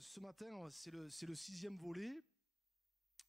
ce, matin, c'est le, sixième volet.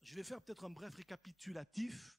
Je vais faire peut-être un bref récapitulatif,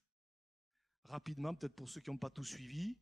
rapidement, peut-être pour ceux qui n'ont pas tout suivi.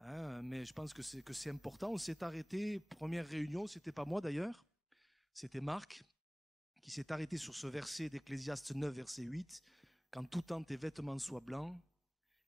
hein, mais je pense que c'est, que c'est important. On s'est arrêté, première réunion, c'était pas moi d'ailleurs, c'était Marc, qui s'est arrêté sur ce verset d'Ecclésiaste 9, verset 8. Quand tout temps tes vêtements soient blancs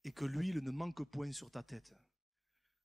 et que l'huile ne manque point sur ta tête.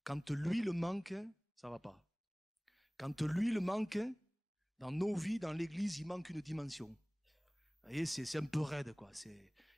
Quand l'huile manque, ça va pas. Quand l'huile manque, dans nos vies, dans l'église, il manque une dimension. Vous voyez, c'est, un peu raide, quoi.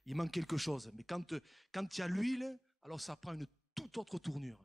Il manque quelque chose. Mais quand, il y a l'huile, alors ça prend une toute autre tournure.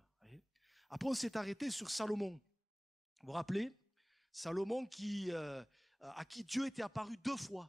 Après, on s'est arrêté sur Salomon. Vous vous rappelez? Salomon qui, euh, à qui Dieu était apparu deux fois.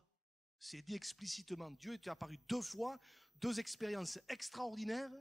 C'est dit explicitement. Dieu était apparu deux fois, deux expériences extraordinaires,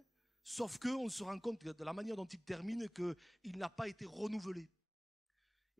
sauf que on se rend compte de la manière dont il termine qu'il n'a pas été renouvelé.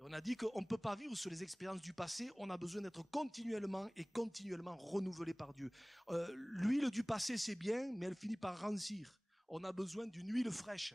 On a dit qu'on ne peut pas vivre sur les expériences du passé, on a besoin d'être continuellement et continuellement renouvelé par Dieu. Euh, l'huile du passé, c'est bien, mais elle finit par rancir. On a besoin d'une huile fraîche.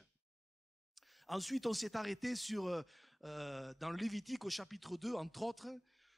Ensuite, on s'est arrêté euh, euh, dans le Lévitique au chapitre 2, entre autres,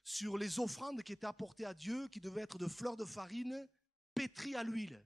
sur les offrandes qui étaient apportées à Dieu, qui devaient être de fleurs de farine pétries à l'huile.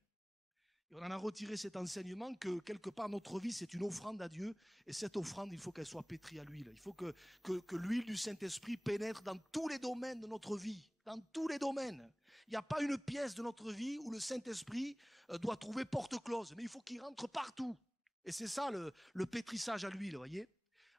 Et on en a retiré cet enseignement que quelque part notre vie c'est une offrande à Dieu et cette offrande il faut qu'elle soit pétrie à l'huile. Il faut que, que, l'huile du Saint-Esprit pénètre dans tous les domaines de notre vie, dans tous les domaines. Il n'y a pas une pièce de notre vie où le Saint-Esprit euh, doit trouver porte close, mais il faut qu'il rentre partout. Et c'est ça le, le pétrissage à l'huile, voyez.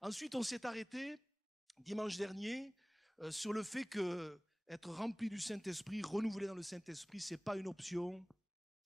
Ensuite on s'est arrêté dimanche dernier euh, sur le fait que être rempli du Saint-Esprit, renouvelé dans le Saint-Esprit, c'est pas une option,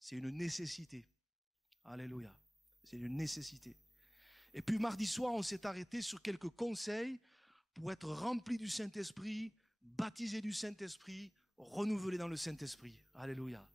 c'est une nécessité. Alléluia. C'est une nécessité. Et puis mardi soir, on s'est arrêté sur quelques conseils pour être rempli du Saint-Esprit, baptisé du Saint-Esprit, renouvelé dans le Saint-Esprit. Alléluia.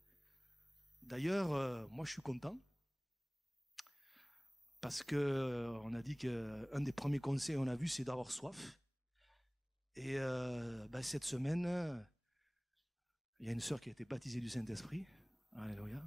D'ailleurs, euh, moi je suis content parce que euh, on a dit qu'un des premiers conseils qu'on a vu, c'est d'avoir soif. Et euh, ben, cette semaine, euh, il y a une sœur qui a été baptisée du Saint-Esprit. Alléluia.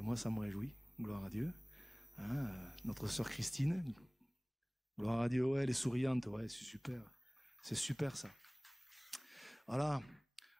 Et moi, ça me réjouit. Gloire à Dieu. Hein, euh, notre sœur Christine. Gloire à Dieu. Ouais, elle est souriante. Ouais, c'est super. C'est super ça. Voilà.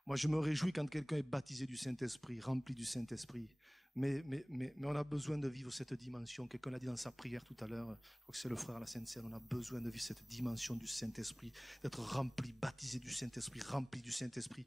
Moi, je me réjouis quand quelqu'un est baptisé du Saint-Esprit, rempli du Saint-Esprit. Mais, mais, mais, mais on a besoin de vivre cette dimension. Quelqu'un l'a dit dans sa prière tout à l'heure. Je crois que c'est le frère à la Sainte-Seine. On a besoin de vivre cette dimension du Saint-Esprit, d'être rempli, baptisé du Saint-Esprit, rempli du Saint-Esprit.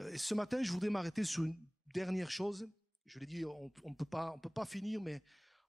Euh, Et ce matin, je voudrais m'arrêter sur une dernière chose. Je l'ai dit, on ne peut pas, finir, mais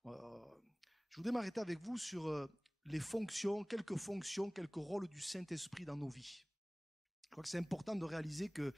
euh, je voudrais m'arrêter avec vous sur euh, les fonctions, quelques fonctions, quelques rôles du Saint-Esprit dans nos vies. Je crois que c'est important de réaliser que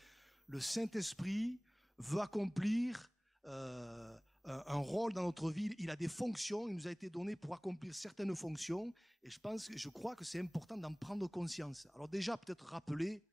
le Saint-Esprit veut accomplir euh, un un rôle dans notre vie. Il a des fonctions. Il nous a été donné pour accomplir certaines fonctions. Et je pense, je crois que c'est important d'en prendre conscience. Alors déjà, peut-être rappeler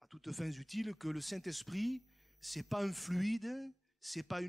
à toutes fins utiles que le Saint-Esprit, c'est pas un fluide, c'est pas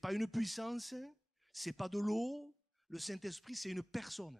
pas une puissance, c'est pas de l'eau. Le Saint-Esprit, c'est une personne.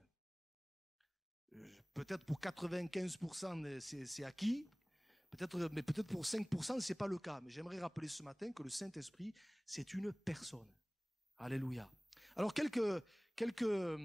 Euh, Peut-être pour 95% c'est acquis, peut-être, mais peut-être pour 5% c'est pas le cas. Mais j'aimerais rappeler ce matin que le Saint-Esprit, c'est une personne. Alléluia. Alors quelques, quelques,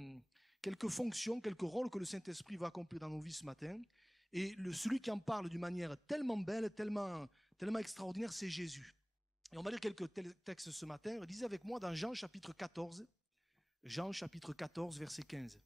quelques fonctions, quelques rôles que le Saint-Esprit va accomplir dans nos vies ce matin. Et celui qui en parle d'une manière tellement belle, tellement, tellement extraordinaire, c'est Jésus. Et on va lire quelques textes ce matin. Lisez avec moi dans Jean chapitre 14. Jean chapitre 14, verset 15.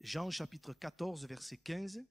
Jean chapitre 14, verset 15.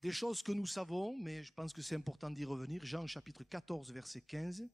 Des choses que nous savons, mais je pense que c'est important d'y revenir. Jean chapitre 14, verset 15.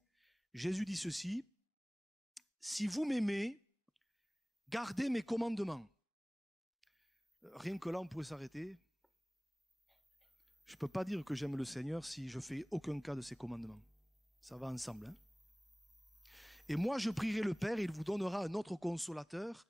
Jésus dit ceci. Si vous m'aimez, gardez mes commandements. Rien que là, on pourrait s'arrêter. Je ne peux pas dire que j'aime le Seigneur si je fais aucun cas de ses commandements. Ça va ensemble. hein. Et moi, je prierai le Père il vous donnera un autre consolateur,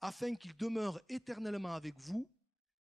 afin qu'il demeure éternellement avec vous,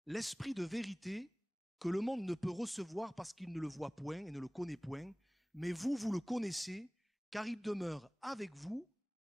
l'esprit de vérité que le monde ne peut recevoir parce qu'il ne le voit point et ne le connaît point, mais vous, vous le connaissez, car il demeure avec vous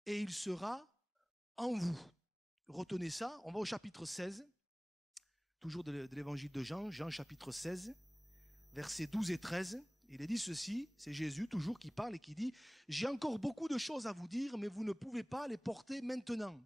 et il sera en vous. Retenez ça, on va au chapitre 16, toujours de de l'évangile de Jean, Jean chapitre 16, versets 12 et 13. Il est dit ceci, c'est Jésus toujours qui parle et qui dit, j'ai encore beaucoup de choses à vous dire, mais vous ne pouvez pas les porter maintenant.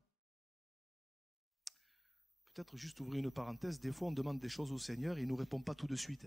Peut-être juste ouvrir une parenthèse, des fois on demande des choses au Seigneur et il ne nous répond pas tout de suite.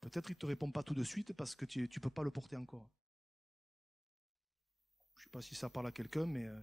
Peut-être il ne te répond pas tout de suite parce que tu ne peux pas le porter encore. Je ne sais pas si ça parle à quelqu'un, mais euh,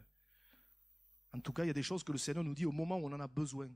en tout cas, il y a des choses que le Seigneur nous dit au moment où on en a besoin.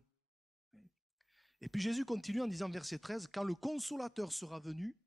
Et puis Jésus continue en disant verset 13, Quand le consolateur sera venu,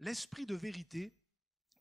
l'Esprit de vérité,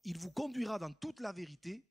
il vous conduira dans toute la vérité,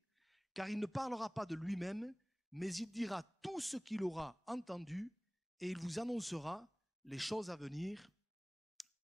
car il ne parlera pas de lui-même, mais il dira tout ce qu'il aura entendu, et il vous annoncera les choses à venir.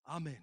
Amen.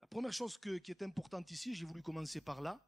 La première chose qui est importante ici, j'ai voulu commencer par là,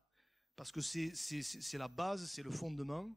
parce que c'est la base, c'est le fondement.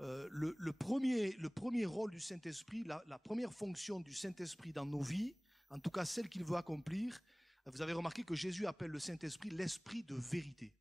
Euh, le, premier, le premier rôle du Saint-Esprit, la, première fonction du Saint-Esprit dans nos vies, en tout cas celle qu'il veut accomplir, vous avez remarqué que Jésus appelle le Saint-Esprit l'Esprit de vérité.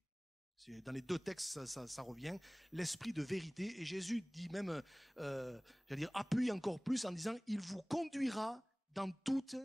Dans les deux textes, ça, revient. L'esprit de vérité. Et Jésus dit même, euh, j'allais dire, appuie encore plus en disant, il vous conduira dans toute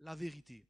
la vérité.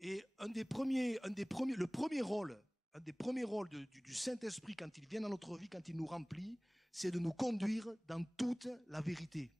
Et un des premiers, un des premiers, le premier rôle, un des premiers rôles du Saint-Esprit quand il vient dans notre vie, quand il nous remplit, c'est de nous conduire dans toute la vérité.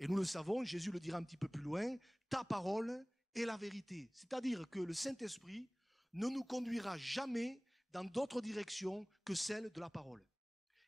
Et nous le savons, Jésus le dira un petit peu plus loin, ta parole est la vérité. C'est-à-dire que le Saint-Esprit ne nous conduira jamais dans d'autres directions que celle de la parole.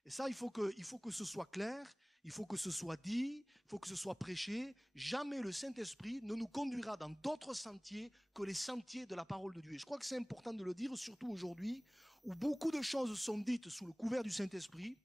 Et ça, il faut que, il faut que ce soit clair, il faut que ce soit dit, il faut que ce soit prêché. Jamais le Saint-Esprit ne nous conduira dans d'autres sentiers que les sentiers de la parole de Dieu. Et je crois que c'est important de le dire, surtout aujourd'hui, où beaucoup de choses sont dites sous le couvert du Saint-Esprit,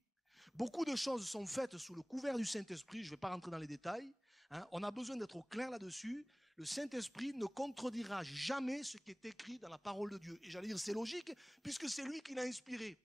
beaucoup de choses sont faites sous le couvert du Saint-Esprit, je ne vais pas rentrer dans les détails, hein. on a besoin d'être clair là-dessus, le Saint-Esprit ne contredira jamais ce qui est écrit dans la parole de Dieu. Et j'allais dire, c'est logique, puisque c'est lui qui l'a inspiré.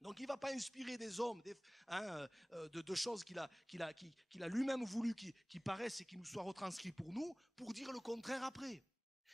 Donc il ne va pas inspirer des hommes, hein, euh, de, choses qu'il a, lui-même voulu qui paraissent et qui nous soient retranscrits pour nous, pour dire le contraire après.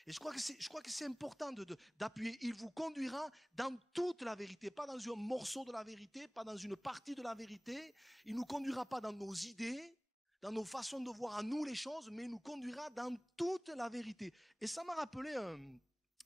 Et je crois que c'est, important d'appuyer. il vous conduira dans toute la vérité, pas dans un morceau de la vérité, pas dans une partie de la vérité. Il nous conduira pas dans nos idées, dans nos façons de voir à nous les choses, mais il nous conduira dans toute la vérité. Et ça m'a rappelé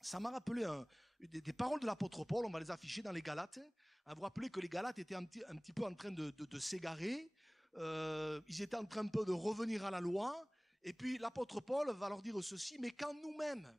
ça m'a rappelé des, paroles de l'apôtre Paul, on va les afficher dans les Galates. Vous vous rappelez que les Galates étaient un petit, un petit peu en train de, s'égarer, euh, ils étaient en train un peu de revenir à la loi, et puis l'apôtre Paul va leur dire ceci, mais quand nous-mêmes,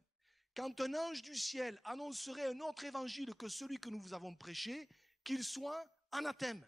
quand un ange du ciel annoncerait un autre évangile que celui que nous vous avons prêché, qu'il soit anathème.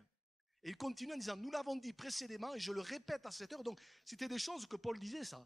Et il continue en disant, nous l'avons dit précédemment, et je le répète à cette heure, donc c'était des choses que Paul disait ça.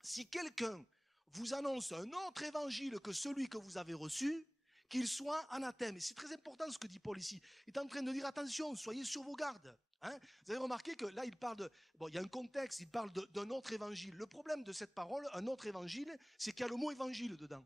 Si quelqu'un vous annonce un autre évangile que celui que vous avez reçu, qu'il soit anathème. Et c'est très important ce que dit Paul ici. Il est en train de dire attention, soyez sur vos gardes. Hein? vous avez remarqué que là, il parle de, bon, il y a un contexte, il parle d'un autre évangile. Le problème de cette parole, un autre évangile, c'est qu'il y a le mot évangile dedans.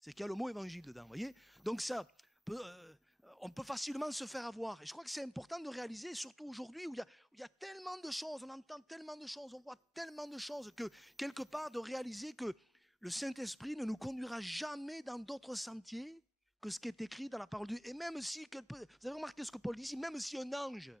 C'est qu'il y a le mot évangile dedans, voyez? Donc ça, euh, on peut facilement se faire avoir. Et je crois que c'est important de réaliser, surtout aujourd'hui où il, y a, tellement de choses, on entend tellement de choses, on voit tellement de choses, que quelque part de réaliser que le Saint-Esprit ne nous conduira jamais dans d'autres sentiers que ce qui est écrit dans la parole de Dieu. Et même si, vous avez remarqué ce que Paul dit ici, même si un ange,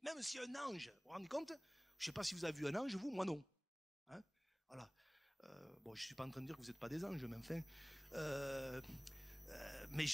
même si un ange, vous vous rendez compte? Je ne sais pas si vous avez vu un ange, vous, moi non. Hein? Voilà. Euh, bon, je ne suis pas en train de dire que vous n'êtes pas des anges, mais enfin. Euh, euh, mais,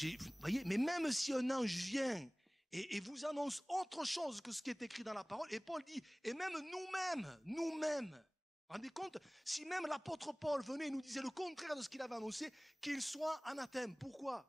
voyez, mais même si un ange vient et, vous annonce autre chose que ce qui est écrit dans la parole, et Paul dit, et même nous-mêmes, nous-mêmes, rendez compte? Si même l'apôtre Paul venait et nous disait le contraire de ce qu'il avait annoncé, qu'il soit anathème. Pourquoi?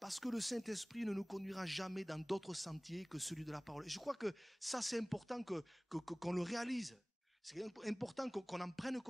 Parce que le Saint-Esprit ne nous conduira jamais dans d'autres sentiers que celui de la parole. Et je crois que ça, c'est important qu'on que, qu'on le réalise. C'est important qu'on en prenne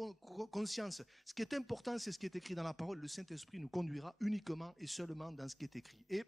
conscience. Ce qui est important, c'est ce qui est écrit dans la parole. Le Saint-Esprit nous conduira uniquement et seulement dans ce qui est écrit. Et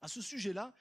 à ce sujet-là,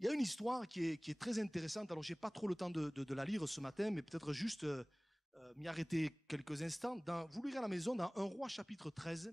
il y a une histoire qui est, très intéressante. Alors, j'ai pas trop le temps de, la lire ce matin, mais peut-être juste euh, euh, m'y arrêter quelques instants. Vous lirez à la maison, dans 1 roi chapitre 13,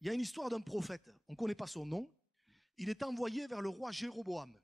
il y a une histoire d'un prophète. On ne connaît pas son nom. Il est envoyé vers le roi Jéroboam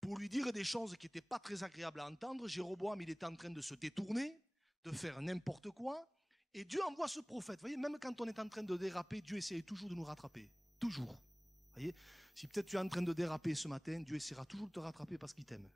pour lui dire des choses qui n'étaient pas très agréables à entendre. Jéroboam, il était en train de se détourner, de faire n'importe quoi. Et Dieu envoie ce prophète. Vous voyez, même quand on est en train de déraper, Dieu essaie toujours de nous rattraper. Toujours. Vous voyez, si peut-être tu es en train de déraper ce matin, Dieu essaiera toujours de te rattraper parce qu'il t'aime.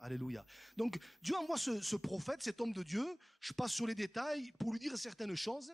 Alléluia. Donc Dieu envoie ce, prophète, cet homme de Dieu, je passe sur les détails, pour lui dire certaines choses.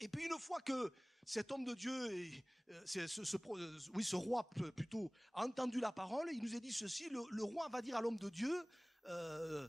Et puis une fois que cet homme de Dieu, euh, euh, oui, ce roi plutôt, a entendu la parole, il nous a dit ceci, le, roi va dire à l'homme de Dieu, euh,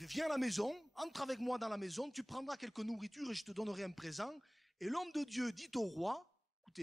viens à la maison, entre avec moi dans la maison, tu prendras quelques nourritures et je te donnerai un présent. Et l'homme de Dieu dit au roi,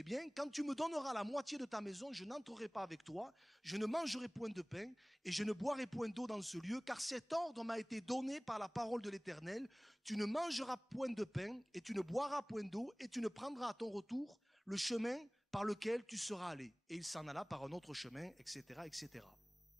bien, quand tu me donneras la moitié de ta maison, je n'entrerai pas avec toi, je ne mangerai point de pain et je ne boirai point d'eau dans ce lieu, car cet ordre m'a été donné par la parole de l'Éternel. Tu ne mangeras point de pain et tu ne boiras point d'eau et tu ne prendras à ton retour le chemin par lequel tu seras allé. Et il s'en alla par un autre chemin, etc., etc.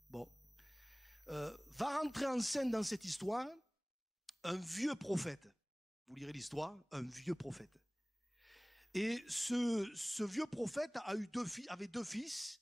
Bon. Euh, va rentrer en scène dans cette histoire un vieux prophète. Vous lirez l'histoire, un vieux prophète. Et ce, vieux prophète avait deux fils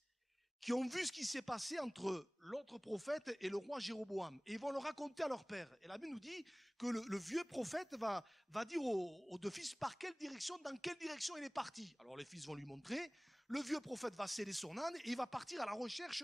qui ont vu ce qui s'est passé entre l'autre prophète et le roi Jéroboam. Et ils vont le raconter à leur père. Et la Bible nous dit que le, vieux prophète va, dire aux, deux fils par quelle direction, dans quelle direction il est parti. Alors les fils vont lui montrer. Le vieux prophète va céder son âne et il va partir à la recherche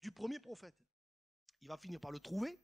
du premier prophète. Il va finir par le trouver.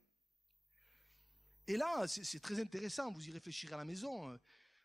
Et là, c'est très intéressant, vous y réfléchirez à la maison.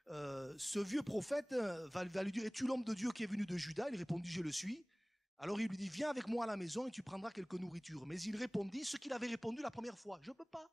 Euh, ce vieux prophète euh, va, lui dire, es-tu l'homme de Dieu qui est venu de Juda? Il répondit, je le suis. Alors il lui dit, viens avec moi à la maison et tu prendras quelques nourritures. Mais il répondit ce qu'il avait répondu la première fois, je ne peux pas.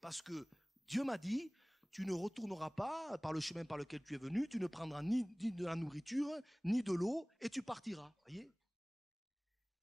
Parce que Dieu m'a dit, tu ne retourneras pas par le chemin par lequel tu es venu, tu ne prendras ni, de la nourriture, ni de l'eau, et tu partiras. Voyez?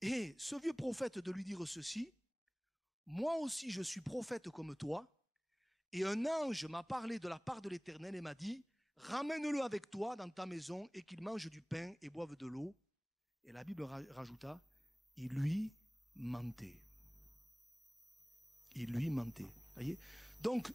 Et ce vieux prophète de lui dire ceci, moi aussi je suis prophète comme toi, et un ange m'a parlé de la part de l'Éternel et m'a dit, ramène-le avec toi dans ta maison et qu'il mange du pain et boive de l'eau. Et la Bible rajouta, il lui mentait. Il lui mentait. Voyez? Donc,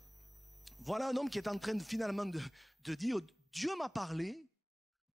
voilà un homme qui est en train finalement de, dire, Dieu m'a parlé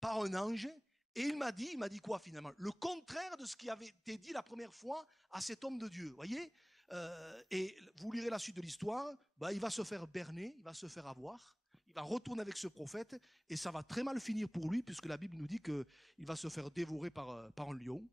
par un ange et il m'a dit, il m'a dit quoi finalement? Le contraire de ce qui avait été dit la première fois à cet homme de Dieu. Voyez? Euh, et vous lirez la suite de l'histoire, bah, il va se faire berner, il va se faire avoir, il va retourner avec ce prophète, et ça va très mal finir pour lui, puisque la Bible nous dit qu'il va se faire dévorer par, euh, par un lion.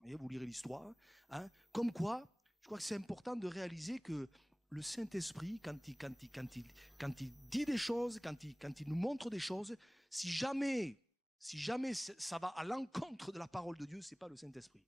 Voyez, vous lirez l'histoire. Hein. Comme quoi, je crois que c'est important de réaliser que le Saint-Esprit, quand il, quand, il, quand, il, quand il dit des choses, quand il, quand il nous montre des choses, si jamais, si jamais ça va à l'encontre de la parole de Dieu, c'est pas le Saint-Esprit.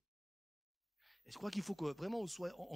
Et je crois qu'il faut que vraiment on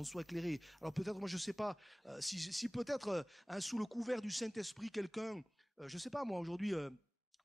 soit, éclairé. Alors peut-être, moi je ne sais pas, euh, si, peut-être euh, sous le couvert du Saint-Esprit, quelqu'un, euh, je ne sais pas moi aujourd'hui,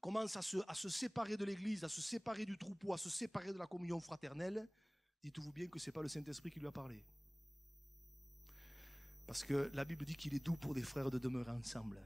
commence à se, à se séparer de l'Église, à se séparer du troupeau, à se séparer de la communion fraternelle, dites-vous bien que ce n'est pas le Saint-Esprit qui lui a parlé. Parce que la Bible dit qu'il est doux pour des frères de demeurer ensemble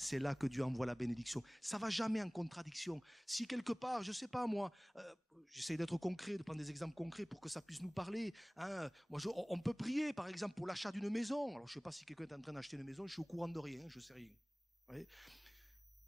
c'est là que Dieu envoie la bénédiction. Ça va jamais en contradiction. Si quelque part, je sais pas moi, euh, j'essaie d'être concret, de prendre des exemples concrets pour que ça puisse nous parler. Hein. On peut prier, par exemple, pour l'achat d'une maison. Alors, je sais pas si quelqu'un est en train d'acheter une maison, je suis au courant de rien, je sais rien.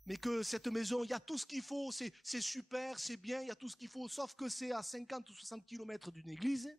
Mais que cette maison, il y a tout ce qu'il faut, c'est super, c'est bien, il y a tout ce qu'il faut, sauf que c'est à 50 ou 60 kilomètres d'une église.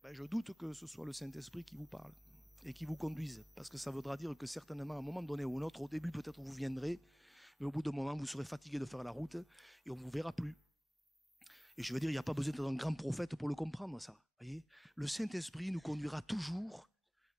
Ben, je doute que ce soit le Saint-Esprit qui vous parle et qui vous conduisent. Parce que ça voudra dire que certainement, à un moment donné ou un autre, au début peut-être vous viendrez, mais au bout d'un moment, vous serez fatigué de faire la route et on ne vous verra plus. Et je veux dire, il n'y a pas besoin d'être un grand prophète pour le comprendre, ça. Voyez? Le Saint-Esprit nous conduira toujours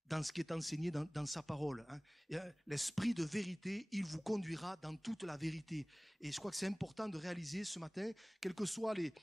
dans ce qui est enseigné dans, sa parole. Hein. Euh, l'esprit de vérité, il vous conduira dans toute la vérité. Et je crois que c'est important de réaliser ce matin, quelles que soient les,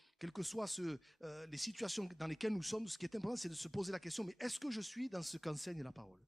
euh, les situations dans lesquelles nous sommes, ce qui est important, c'est de se poser la question, mais est-ce que je suis dans ce qu'enseigne la parole?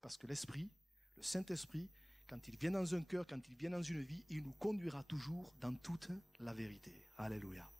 Parce que l'esprit, le Saint-Esprit, quand il vient dans un cœur, quand il vient dans une vie, il nous conduira toujours dans toute la vérité. Alléluia.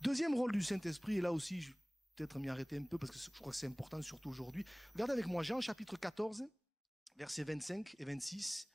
Deuxième rôle du Saint-Esprit, et là aussi, je, peut-être m'y arrêter un peu parce que je crois que c'est important, surtout aujourd'hui. Regardez avec moi Jean chapitre 14, versets 25 et 26.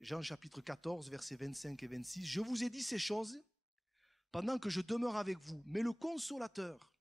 Jean chapitre 14, versets 25 et 26. Je vous ai dit ces choses pendant que je demeure avec vous. Mais le consolateur,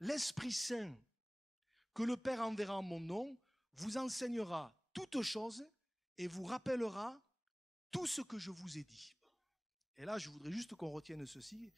l'Esprit Saint, que le Père enverra en mon nom, vous enseignera toutes choses et vous rappellera tout ce que je vous ai dit. Et là, je voudrais juste qu'on retienne ceci.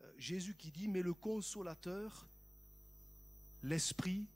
Euh, Jésus qui dit, mais le consolateur, l'Esprit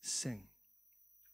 Saint.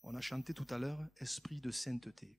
On a chanté tout à l'heure Esprit de sainteté.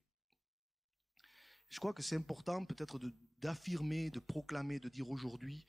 Je crois que c'est important peut-être d'affirmer, de, proclamer, de dire aujourd'hui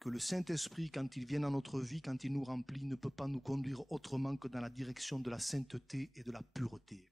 que le Saint-Esprit, quand il vient dans notre vie, quand il nous remplit, ne peut pas nous conduire autrement que dans la direction de la sainteté et de la pureté.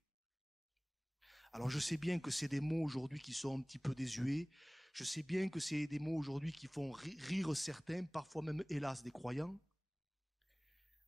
Alors je sais bien que c'est des mots aujourd'hui qui sont un petit peu désuets, je sais bien que c'est des mots aujourd'hui qui font rire certains, parfois même hélas des croyants,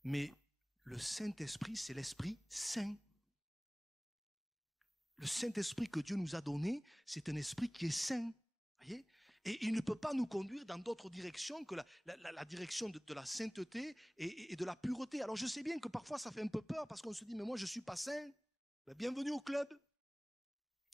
mais le Saint-Esprit, c'est l'Esprit Saint. Le Saint-Esprit que Dieu nous a donné, c'est un esprit qui est saint. Voyez? Et il ne peut pas nous conduire dans d'autres directions que la, direction de, la sainteté et, de la pureté. Alors je sais bien que parfois ça fait un peu peur parce qu'on se dit, mais moi je suis pas saint. Ben, bienvenue au club.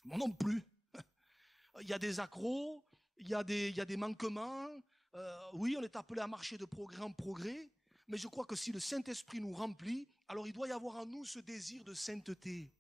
Moi non plus. Il y a des accros, il y a des, il y a des manquements. Euh, oui, on est appelé à marcher de progrès en progrès. Mais je crois que si le Saint-Esprit nous remplit, alors il doit y avoir en nous ce désir de sainteté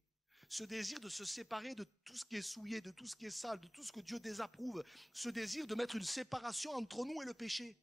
ce désir de se séparer de tout ce qui est souillé, de tout ce qui est sale, de tout ce que Dieu désapprouve, ce désir de mettre une séparation entre nous et le péché.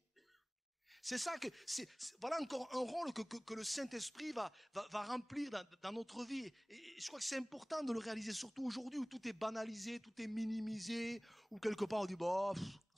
C'est ça que, c'est, voilà encore un rôle que, le Saint-Esprit va, va, remplir dans, notre vie. Et je crois que c'est important de le réaliser, surtout aujourd'hui où tout est banalisé, tout est minimisé, où quelque part on dit, bah,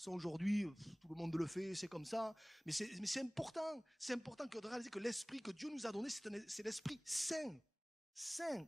aujourd'hui, tout le monde le fait, c'est comme ça. Mais c'est, mais c'est important, c'est important de réaliser que l'Esprit que Dieu nous a donné, c'est l'Esprit saint. Saint.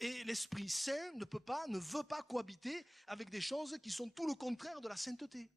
Et l'Esprit Saint ne peut pas, ne veut pas cohabiter avec des choses qui sont tout le contraire de la sainteté.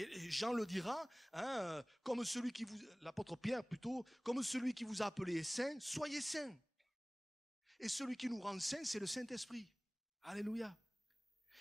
Et Jean le dira, hein, comme celui qui vous, l'apôtre Pierre plutôt, comme celui qui vous a appelé saint, soyez saint. Et celui qui nous rend saint, c'est le Saint-Esprit. Alléluia.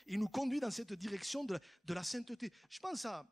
Il nous conduit dans cette direction de la, sainteté. Je pense à,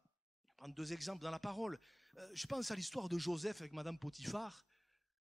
je deux exemples dans la parole, euh, je pense à l'histoire de Joseph avec Madame Potiphar.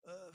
Euh,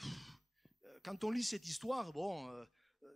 quand on lit cette histoire, bon, euh,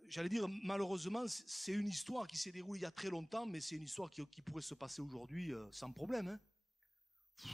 j'allais dire, malheureusement, c'est une histoire qui s'est déroulée il y a très longtemps, mais c'est une histoire qui, pourrait se passer aujourd'hui euh, sans problème. Hein.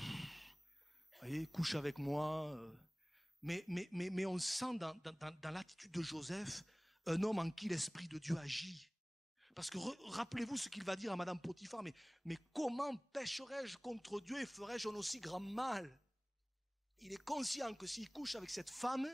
Voyez, couche avec moi. Euh. mais, mais, mais, mais on sent dans, dans, l'attitude de Joseph un homme en qui l'Esprit de Dieu agit. Parce que rappelez-vous ce qu'il va dire à Madame Potiphar, mais, mais comment pécherais-je contre Dieu et ferais-je un aussi grand mal? Il est conscient que s'il couche avec cette femme,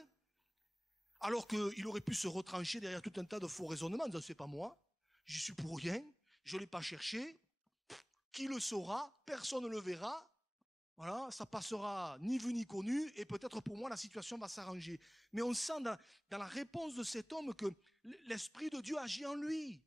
alors qu'il aurait pu se retrancher derrière tout un tas de faux raisonnements, ne c'est pas moi, j'y suis pour rien, je ne l'ai pas cherché, qui le saura, personne ne le verra, voilà, ça passera ni vu ni connu, et peut-être pour moi la situation va s'arranger. Mais on sent dans, dans, la réponse de cet homme que l'Esprit de Dieu agit en lui.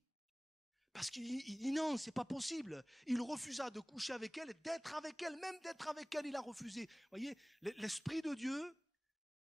Parce qu'il dit non, c'est pas possible. Il refusa de coucher avec elle, d'être avec elle, même d'être avec elle, il a refusé. Vous voyez, l'Esprit de Dieu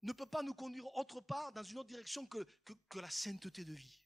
ne peut pas nous conduire autre part dans une autre direction que, la sainteté de vie.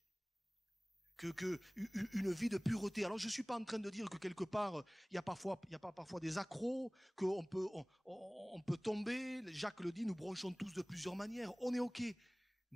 Que, que, une vie de pureté. Alors je suis pas en train de dire que quelque part il y a parfois il y a pas parfois des accros, qu'on peut on, on, peut tomber. Jacques le dit, nous bronchons tous de plusieurs manières. On est ok.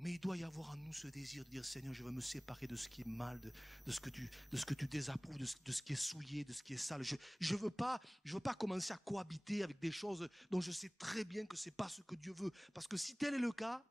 Mais il doit y avoir en nous ce désir de dire Seigneur, je veux me séparer de ce qui est mal, de, ce, que tu, de ce que tu désapprouves, de ce, qui est souillé, de ce qui est sale. Je ne veux, pas, je veux pas commencer à cohabiter avec des choses dont je sais très bien que ce n'est pas ce que Dieu veut. Parce que si tel est le cas,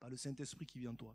pas le Saint-Esprit qui vient en toi.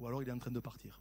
Ou alors il est en train de partir.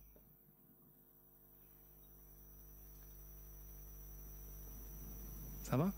Ça va?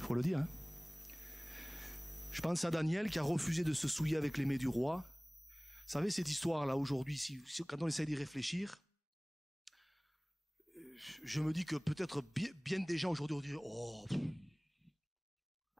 Faut le dire, hein? Je pense à Daniel qui a refusé de se souiller avec les du roi. Vous savez, cette histoire-là, aujourd'hui, si, quand on essaie d'y réfléchir, je me dis que peut-être bien, des gens aujourd'hui vont dire Oh,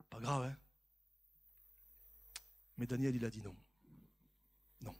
pas grave, hein. Mais Daniel, il a dit non. Non.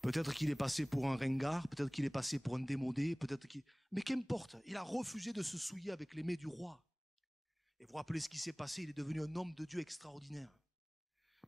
Peut-être qu'il est passé pour un ringard, peut-être qu'il est passé pour un démodé, peut-être qu'il. Mais qu'importe, il a refusé de se souiller avec les du roi. Et vous rappelez ce qui s'est passé, il est devenu un homme de Dieu extraordinaire,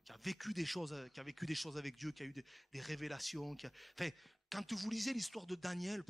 qui a vécu des choses, qui a vécu des choses avec Dieu, qui a eu des, révélations. Qui Enfin, quand vous lisez l'histoire de Daniel,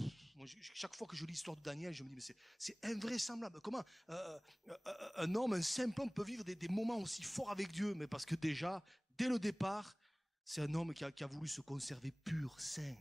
chaque fois que je lis l'histoire de Daniel, je me dis, mais c'est invraisemblable. Comment euh, euh, euh, un homme, un simple homme peut vivre des, moments aussi forts avec Dieu? Mais parce que déjà, dès le départ, c'est un homme qui a, voulu se conserver pur, saint.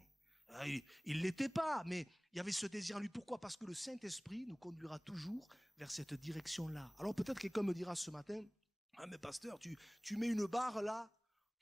Ah, il ne l'était pas, mais il y avait ce désir en lui. Pourquoi? Parce que le Saint-Esprit nous conduira toujours vers cette direction-là. Alors peut-être quelqu'un me dira ce matin, ah mais pasteur, tu, mets une barre là,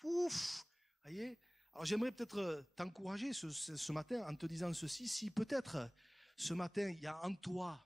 ouf, voyez Alors j'aimerais peut-être euh, t'encourager ce, ce, matin en te disant ceci, si peut-être ce matin il y a en toi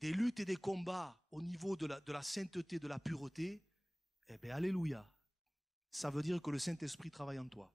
des luttes et des combats au niveau de la, de la sainteté, de la pureté, eh bien alléluia. Ça veut dire que le Saint-Esprit travaille en toi.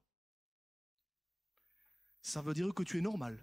Ça veut dire que tu es normal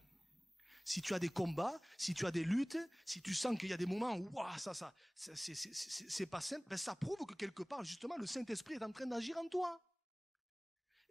si tu as des combats, si tu as des luttes, si tu sens qu'il y a des moments où ça, ça, c'est pas simple, ben ça prouve que quelque part, justement, le Saint-Esprit est en train d'agir en toi.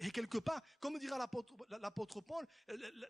Et quelque part, comme dira l'apôtre Paul,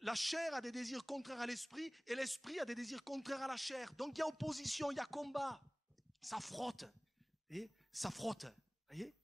la chair a des désirs contraires à l'esprit et l'esprit a des désirs contraires à la chair. Donc il y a opposition, il y a combat. Ça frotte. Ça frotte. Voyez?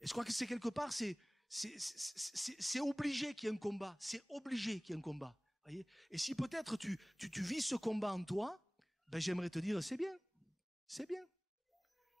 Et je crois que c'est quelque part, c'est obligé qu'il y ait un combat. C'est obligé qu'il y ait un combat. Et si peut-être tu, vis ce combat en toi, ben j'aimerais te dire, c'est bien. C'est bien.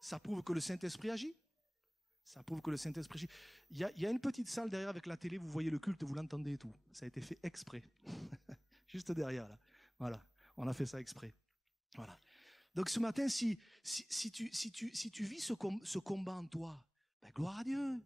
Ça prouve que le Saint-Esprit agit. Ça prouve que le Saint-Esprit agit. Il y, a, une petite salle derrière avec la télé, vous voyez le culte, vous l'entendez et tout. Ça a été fait exprès. Juste derrière, là. Voilà. On a fait ça exprès. Voilà. Donc ce matin, si, tu, vis ce, ce combat en toi, ben, gloire à Dieu.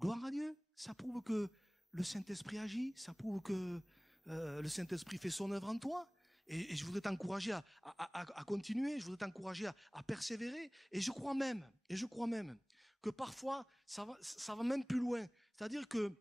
Gloire à Dieu. Ça prouve que le Saint-Esprit agit. Ça prouve que euh, le Saint-Esprit fait son œuvre en toi. Et, je voudrais t'encourager à, continuer, je voudrais t'encourager à, persévérer. Et je crois même, et je crois même, que parfois, ça va, ça va même plus loin. C'est-à-dire que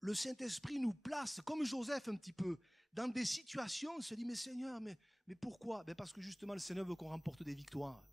le Saint-Esprit nous place, comme Joseph un petit peu, dans des situations, on se dit, mais Seigneur, mais, mais pourquoi? Ben Parce que justement, le Seigneur veut qu'on remporte des victoires.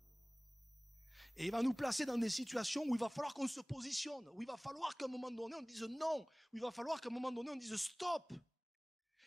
Et il va nous placer dans des situations où il va falloir qu'on se positionne, où il va falloir qu'à un moment donné on dise non, où il va falloir qu'à un moment donné on dise stop.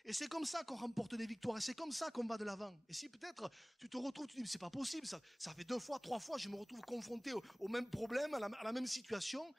Et c'est comme ça qu'on remporte des victoires, et c'est comme ça qu'on va de l'avant. Et si peut-être tu te retrouves, tu dis, c'est pas possible, ça, ça fait deux fois, trois fois, je me retrouve confronté au, même problème, à la, même situation,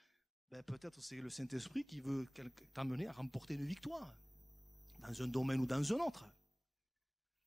ben peut-être c'est le Saint-Esprit qui veut t'amener à remporter une victoire, dans un domaine ou dans un autre.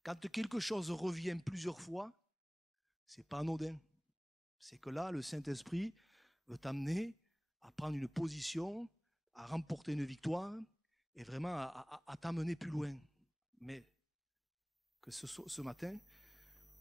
Quand quelque chose revient plusieurs fois, c'est pas anodin. C'est que là, le Saint-Esprit veut t'amener à prendre une position, à remporter une victoire et vraiment à, t'amener plus loin. Mais que ce, matin,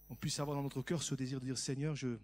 on puisse avoir dans notre cœur ce désir de dire Seigneur, je.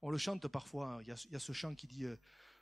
On le chante parfois. Hein. Il, y a, ce chant qui dit euh,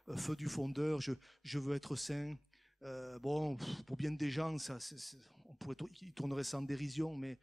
euh, Feu du fondeur, je, veux être saint. Euh, bon, pour bien des gens, ça, on pourrait, ils tourneraient en dérision, mais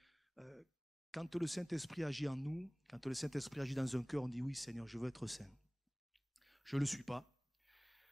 quand le Saint-Esprit agit en nous, quand le Saint-Esprit agit dans un cœur, on dit oui Seigneur, je veux être saint. Je ne le suis pas.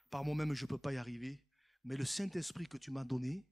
Par moi-même, je ne peux pas y arriver. Mais le Saint-Esprit que tu m'as donné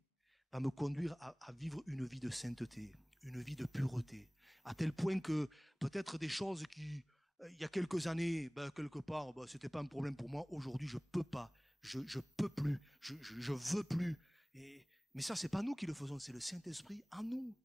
va me conduire à, vivre une vie de sainteté, une vie de pureté. À tel point que peut-être des choses qui, euh, il y a quelques années, ben, quelque part, ben, c'était pas un problème pour moi. Aujourd'hui, je peux pas. Je, je peux plus. Je, je, veux plus. Et, mais ça, c'est pas nous qui le faisons, c'est le Saint-Esprit en nous.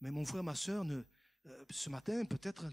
Mais mon frère, ma ne, euh, ce matin, peut-être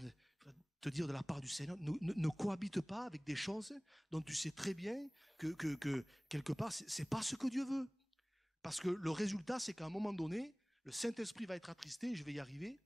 dire de la part du Seigneur, ne, cohabite pas avec des choses dont tu sais très bien que, que, que quelque part, c'est pas ce que Dieu veut. Parce que le résultat, c'est qu'à un moment donné, le Saint-Esprit va être attristé, je vais y arriver,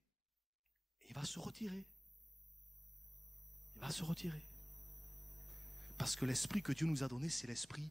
et il va se retirer. Il va se retirer. Parce que l'esprit que Dieu nous a donné, c'est l'esprit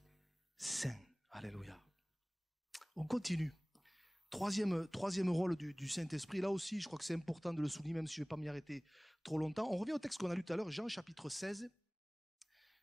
saint. Alléluia. On continue. Troisième, troisième rôle du, Saint-Esprit, là aussi, je crois que c'est important de le souligner, même si je ne vais pas m'y arrêter longtemps. On revient au texte qu'on a lu tout à l'heure, Jean chapitre 16.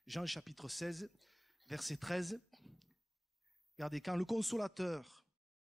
Jean chapitre 16, verset 13. Regardez, quand le consolateur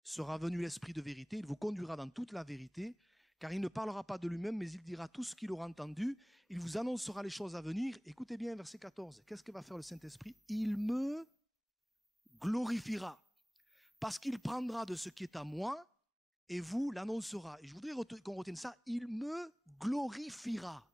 sera venu l'Esprit de vérité, il vous conduira dans toute la vérité, car il ne parlera pas de lui-même, mais il dira tout ce qu'il aura entendu. Il vous annoncera les choses à venir. Écoutez bien, verset 14. Qu'est-ce que va faire le Saint-Esprit Il me glorifiera parce qu'il prendra de ce qui est à moi et vous l'annoncera. Et je voudrais qu'on retienne ça, il me glorifiera.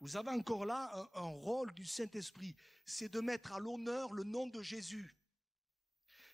Vous avez encore là un, rôle du Saint-Esprit, c'est de mettre à l'honneur le nom de Jésus.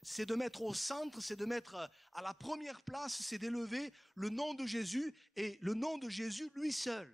C'est de mettre au centre, c'est de mettre à la première place, c'est d'élever le nom de Jésus et le nom de Jésus lui seul.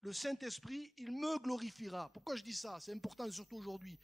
Le Saint-Esprit, il me glorifiera. Pourquoi je dis ça? C'est important surtout aujourd'hui.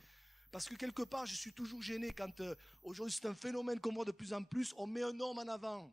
Parce que quelque part, je suis toujours gêné quand euh, aujourd'hui c'est un phénomène qu'on voit de plus en plus. On met un homme en avant,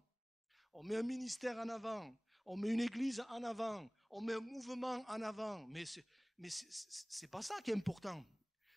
on met un ministère en avant, on met une église en avant, on met un mouvement en avant. Mais c'est, mais c'est, pas ça qui est important.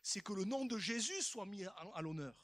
C'est que le nom de Jésus soit mis à, l'honneur.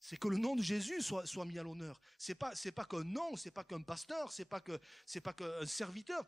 C'est que le nom de Jésus soit, mis à l'honneur. C'est pas, pas qu'un nom, c'est pas qu'un pasteur, c'est pas c'est pas qu'un serviteur.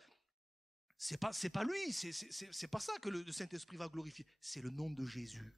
C'est pas, pas lui, c'est pas ça que le, Saint-Esprit va glorifier. C'est le nom de Jésus.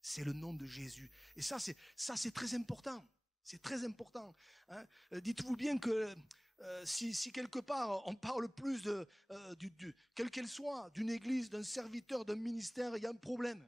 C'est le nom de Jésus. Et ça, c'est, très important. C'est très important. Hein. Euh, dites-vous bien que euh, si, quelque part on parle plus de, euh, du, quelle qu'elle soit, d'une église, d'un serviteur, d'un ministère, il y a un problème.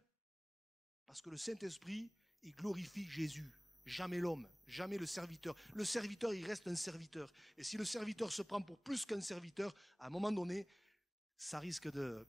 Parce que le Saint-Esprit, il glorifie Jésus, jamais l'homme, jamais le serviteur. Le serviteur, il reste un serviteur. Et si le serviteur se prend pour plus qu'un serviteur, à un moment donné, ça risque de...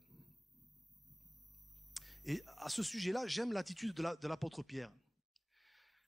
Et à ce sujet-là, j'aime l'attitude de l'apôtre Pierre.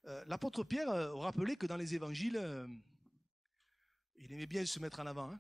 Euh, l'apôtre Pierre euh, rappelait que dans les évangiles, euh, il aimait bien se mettre en avant. Hein.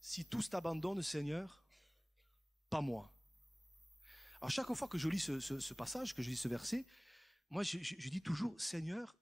si tous t'abandonnent, Seigneur, pas moi. Alors chaque fois que je lis ce, passage, que je lis ce verset, moi je, dis toujours, Seigneur,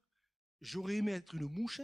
j'aurais aimé être une mouche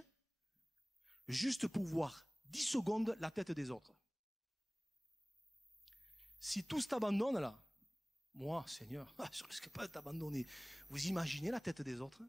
juste pour voir 10 secondes la tête des autres. Si tous t'abandonnent là, moi, Seigneur, je ne risque pas de t'abandonner. Vous imaginez la tête des autres?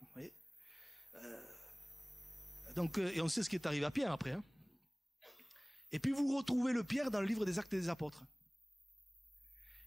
Vous euh, donc, euh, Et on sait ce qui est arrivé à Pierre après. Hein. et puis vous retrouvez le Pierre dans le livre des Actes des Apôtres.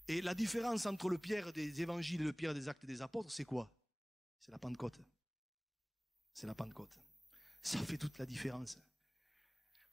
Et la différence entre le Pierre des évangiles et le Pierre des actes des apôtres, c'est quoi? C'est la Pentecôte. C'est la Pentecôte. Ça fait toute la différence.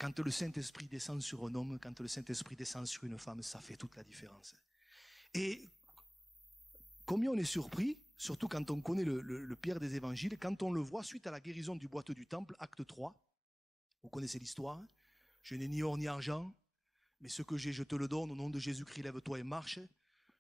Quand le Saint-Esprit descend sur un homme, quand le Saint-Esprit descend sur une femme, ça fait toute la différence. Et combien on est surpris, surtout quand on connaît le, Pierre des évangiles, quand on le voit suite à la guérison du boiteux du temple, acte 3. Vous connaissez l'histoire. Hein je n'ai ni or ni argent, mais ce que j'ai, je te le donne. Au nom de Jésus-Christ, lève-toi et marche.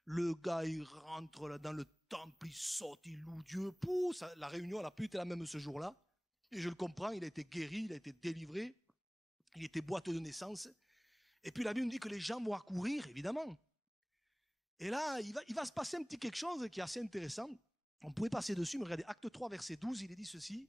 Le gars, il rentre là dans le temple, il saute, il loue Dieu. Pouh, la réunion, elle a pu être la même ce jour-là. Et je le comprends, il a été guéri, il a été délivré. Il était boiteux de naissance. Et puis la Bible nous dit que les gens vont accourir, évidemment. Et là, il va, se passer un petit quelque chose qui est assez intéressant. On pouvait passer dessus, mais regardez, acte 3, verset 12, il est dit ceci.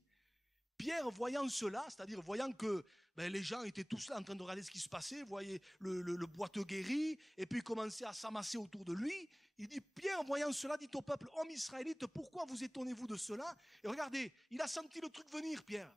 Pierre, voyant cela, c'est-à-dire voyant que ben, les gens étaient tous là en train de regarder ce qui se passait, voyez le, le, boiteux guéri, et puis commençait à s'amasser autour de lui, il dit, Pierre, voyant cela, dit au peuple, homme israélite, pourquoi vous étonnez-vous de cela? Et regardez, il a senti le truc venir, Pierre.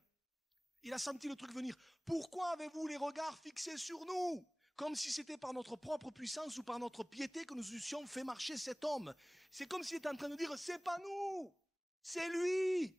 Il a senti le truc venir. Pourquoi avez-vous les regards fixés sur nous? Comme si c'était par notre propre puissance ou par notre piété que nous eussions fait marcher cet homme. C'est comme s'il était en train de dire, c'est pas nous, c'est lui,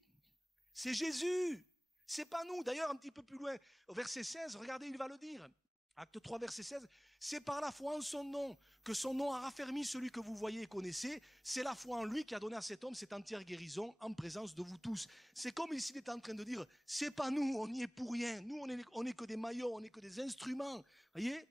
c'est Jésus. C'est pas nous. D'ailleurs, un petit peu plus loin, au verset 16, regardez, il va le dire. Acte 3, verset 16. C'est par la foi en son nom que son nom a raffermi celui que vous voyez et connaissez. C'est la foi en lui qui a donné à cet homme cette entière guérison en présence de vous tous. C'est comme s'il était en train de dire, c'est pas nous, on n'y est pour rien. Nous, on n'est est que des maillots, on n'est que des instruments. Voyez?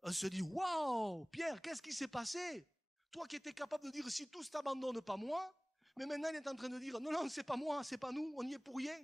On se dit, waouh, Pierre, qu'est-ce qui s'est passé? Toi qui étais capable de dire, si tous t'abandonnent, pas moi. Mais maintenant, il est en train de dire, non, non, c'est pas moi, c'est pas nous, on n'y est pour rien.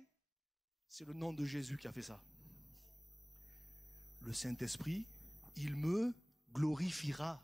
C'est le nom de Jésus qui a fait ça. Le Saint-Esprit, il me glorifiera.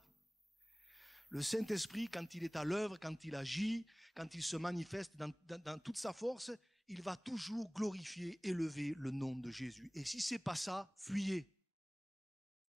Le Saint-Esprit, quand il est à l'œuvre, quand il agit, quand il se manifeste dans, toute sa force, il va toujours glorifier, élever le nom de Jésus. Et si c'est pas ça, fuyez.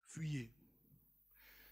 Fuyez.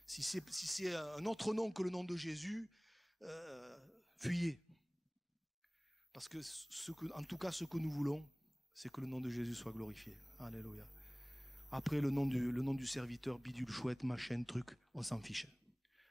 Si c'est un autre nom que le nom de Jésus, euh, fuyez. Parce que, en tout cas, ce que nous voulons, c'est que le nom de Jésus soit glorifié. Alléluia. Après, le nom du serviteur, bidule, chouette, machin, truc, on s'en fiche.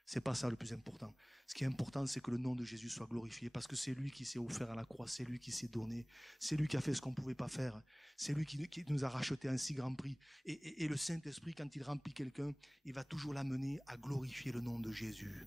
C'est pas ça le plus important. Ce qui est important, c'est que le nom de Jésus soit glorifié, parce que c'est lui qui s'est offert à la croix, c'est lui qui s'est donné, c'est lui qui a fait ce qu'on pouvait pas faire, c'est lui qui, nous a racheté un si grand prix. Et, et le Saint-Esprit, quand il remplit quelqu'un, il va toujours l'amener à glorifier le nom de Jésus.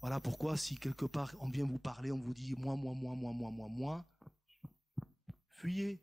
Voilà pourquoi si quelque part on vient vous parler, on vous dit moi, moi, moi, moi, moi, moi, moi, Fuyez.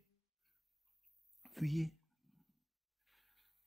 Fuyez.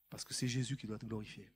Parce que c'est Jésus qui doit être glorifié.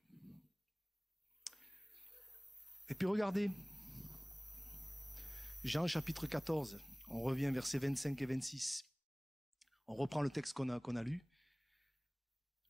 Et puis regardez, Jean chapitre 14, on revient versets 25 et 26. On reprend le texte qu'on a, qu'on a lu.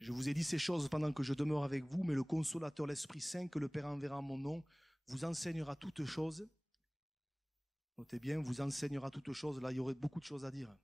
Je vous ai dit ces choses pendant que je demeure avec vous, mais le consolateur, l'Esprit Saint, que le Père enverra en mon nom, vous enseignera toutes choses. Notez bien, vous enseignera toutes choses. Là, il y aurait beaucoup de choses à dire.